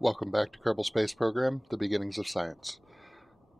Welcome back to Kerbal Space Program, The Beginnings of Science.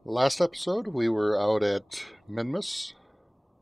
Last episode, we were out at Minmus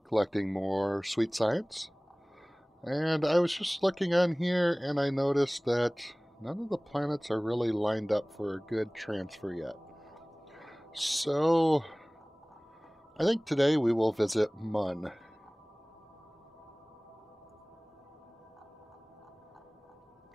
collecting more sweet science. And I was just looking on here and I noticed that none of the planets are really lined up for a good transfer yet. So, I think today we will visit Mun.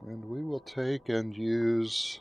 And we will take and use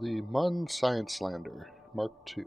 the Mun Science Lander Mark II.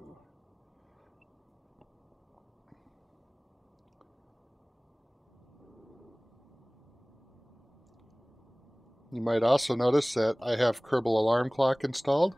You might also notice that I have Kerbal Alarm Clock installed,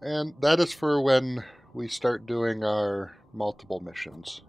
and that is for when we start doing our multiple missions.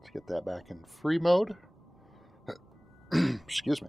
Let's get that back in free mode. Excuse me.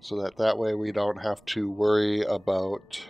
So that that way we don't have to worry about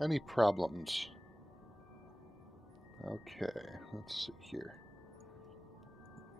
any problems. Okay, let's see here.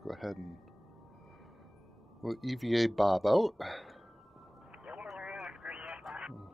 Go ahead and we'll EVA Bob out.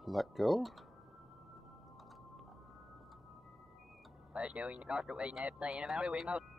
Let go. There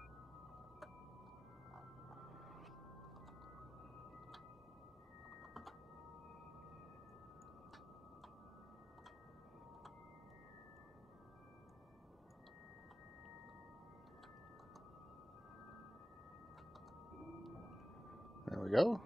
we go.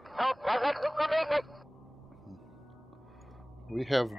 We have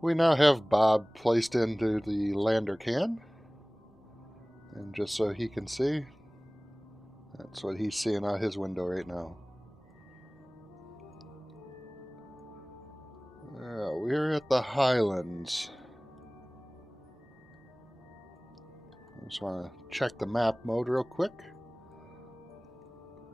we now have Bob placed into the lander can. And just so he can see, that's what he's seeing out his window right now. Yeah, we're at the Highlands. I just want to check the map mode real quick.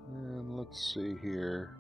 And let's see here.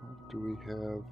What do we have?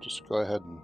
Just go ahead and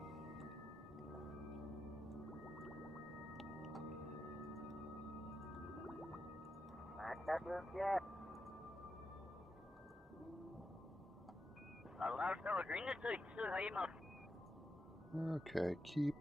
Okay, keep,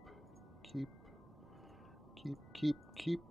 keep, keep, keep, keep,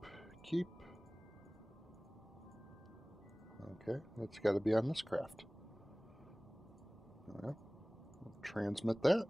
keep. Okay, that's got to be on this craft. We'll transmit that.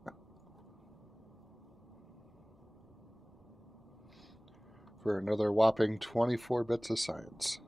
For another whopping 24 bits of science.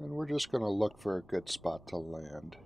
And we're just going to look for a good spot to land.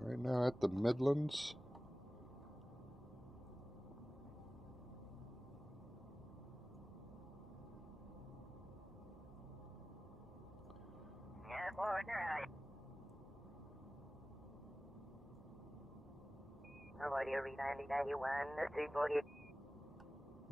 Right now at the Midlands.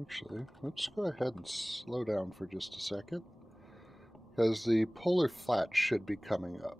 Actually, let's go ahead and slow down for just a second. Because the polar flat should be coming up.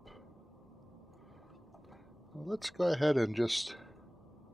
Well, let's go ahead and just,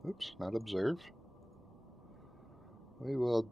oops, not observe. We will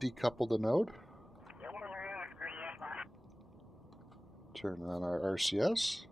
decouple the node. Turn on our RCS.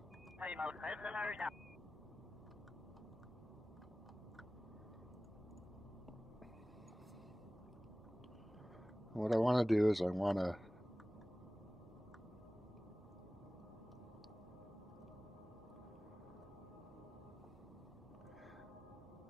What I want to do is I want to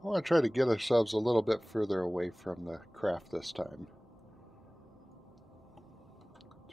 I want to try to get ourselves a little bit further away from the craft this time.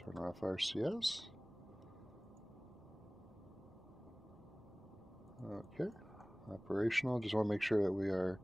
Turn off RCS. Okay, operational. Just want to make sure that we are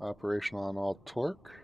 operational on all torque.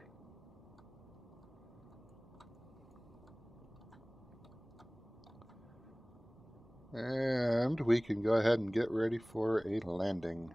And we can go ahead and get ready for a landing.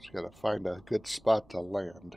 Just gotta find a good spot to land.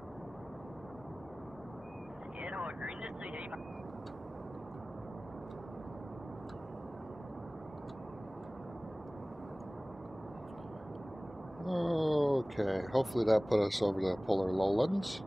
Okay, hopefully that put us over the polar lowlands.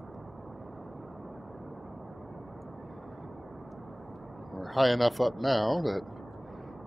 We're high enough up now that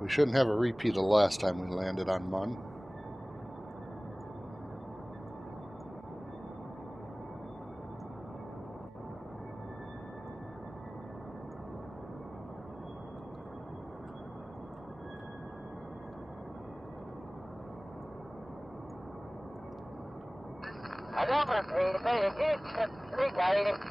we shouldn't have a repeat of the last time we landed on Mun.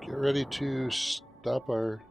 Get ready to stop our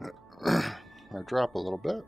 our drop a little bit.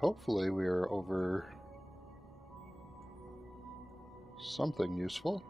Hopefully we are over something useful.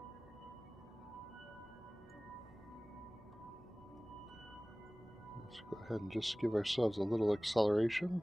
Let's go ahead and just give ourselves a little acceleration.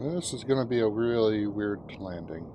This is going to be a really weird landing.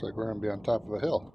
Looks like we're going to be on top of a hill.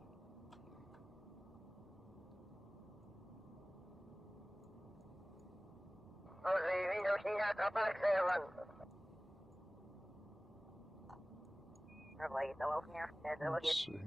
Let's see.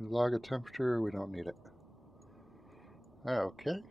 Log a temperature, we don't need it. Okay.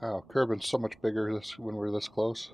Wow, Kerbin's so much bigger this when we're this close.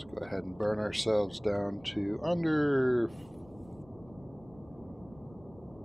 Let's go ahead and burn ourselves down to under,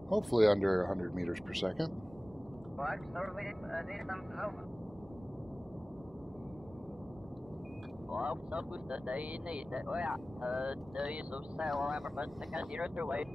hopefully under 100 meters per second. Avsluta dig nite och ja, det är så sällan jag får se kan göra det way.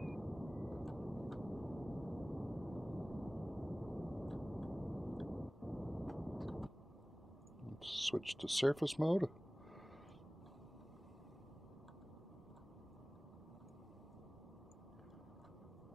Let's switch to surface mode.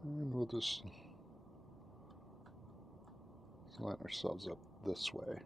And we'll just line ourselves up this way.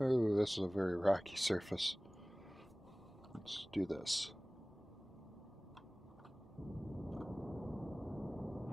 Oh, this is a very rocky surface. Let's do this.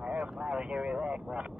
I'm out of here with that.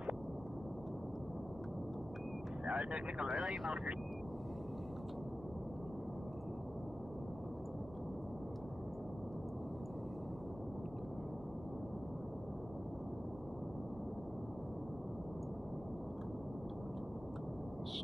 Ja, det är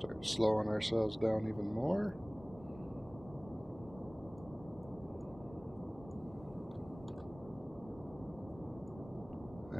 Start slowing ourselves down even more.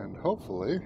And hopefully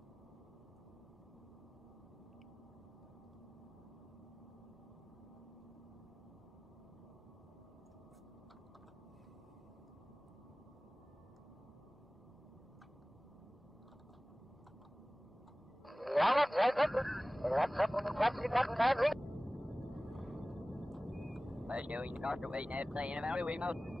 Irmão.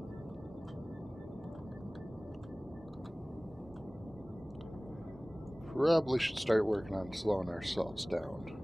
probably should start working on slowing ourselves down.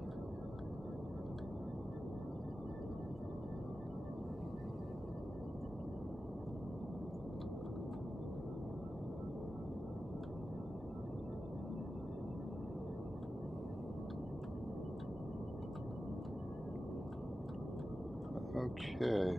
Okay.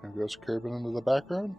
There goes Kerbin into the background.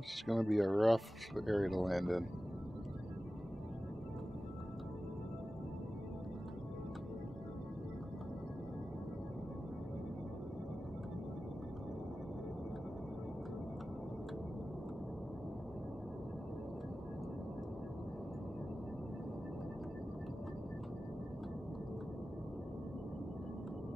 This is going to be a rough area to land in.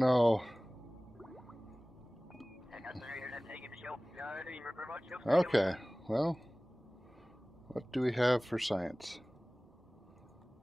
show. Okay, well, what do we have for science?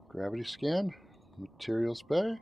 Gravity scan, materials bay.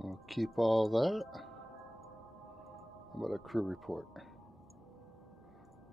We'll keep all that. How about a crew report?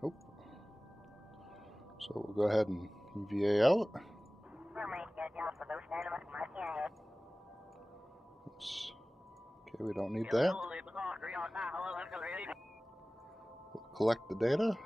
Nope. So we'll go ahead and EVA out. Oops. Okay, we don't need that. We'll collect the data.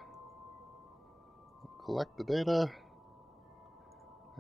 Collect the data.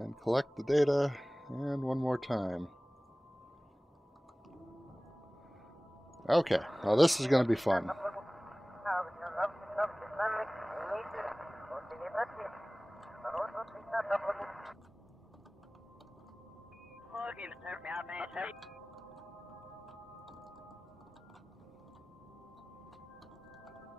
And collect the data. And one more time. Okay, now this is going to be fun.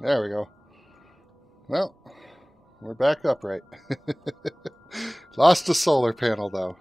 There we go. Well, we're back upright. Lost the solar panel, though.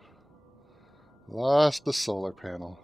Lost the solar panel.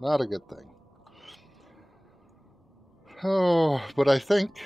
Not a good thing. Oh, but I think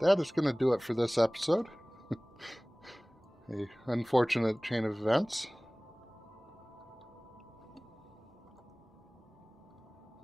that is going to do it for this episode. a unfortunate chain of events.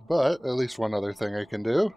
But at least one other thing I can do.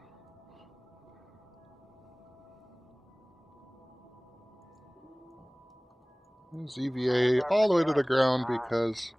EVA all the way to the ground because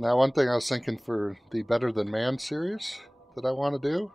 Now, one thing I was thinking for the Better Than Man series that I want to do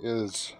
is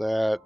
that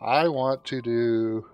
I want to do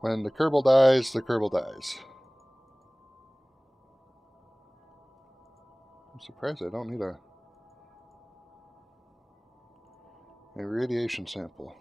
when the Kerbal dies, the Kerbal dies. I'm surprised I don't need a a radiation sample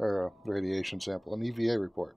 or a radiation sample, an EVA report.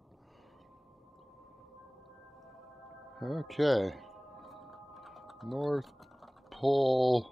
Okay. North Pole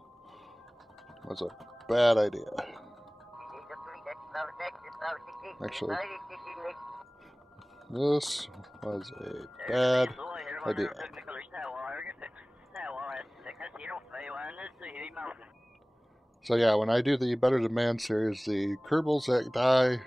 was a bad idea. Actually, this was a bad idea. So yeah, when I do the Better Man series, the Kerbals that die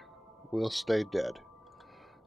will stay dead.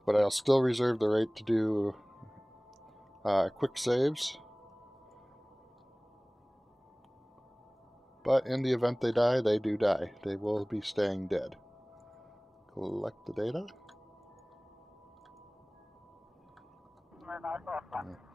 But I'll still reserve the right to do uh, quick saves. But in the event they die, they do die. They will be staying dead. Collect the data.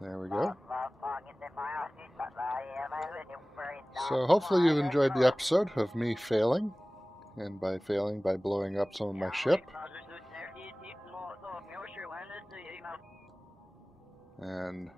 There we go. So hopefully you've enjoyed the episode of me failing. And by failing, by blowing up some of my ship. And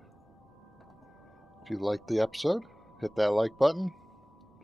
if you liked the episode, hit that like button.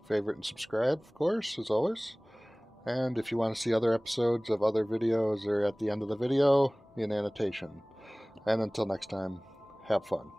Favorite and subscribe, of course, as always. And if you want to see other episodes of other videos, they're at the end of the video in annotation. And until next time, have fun.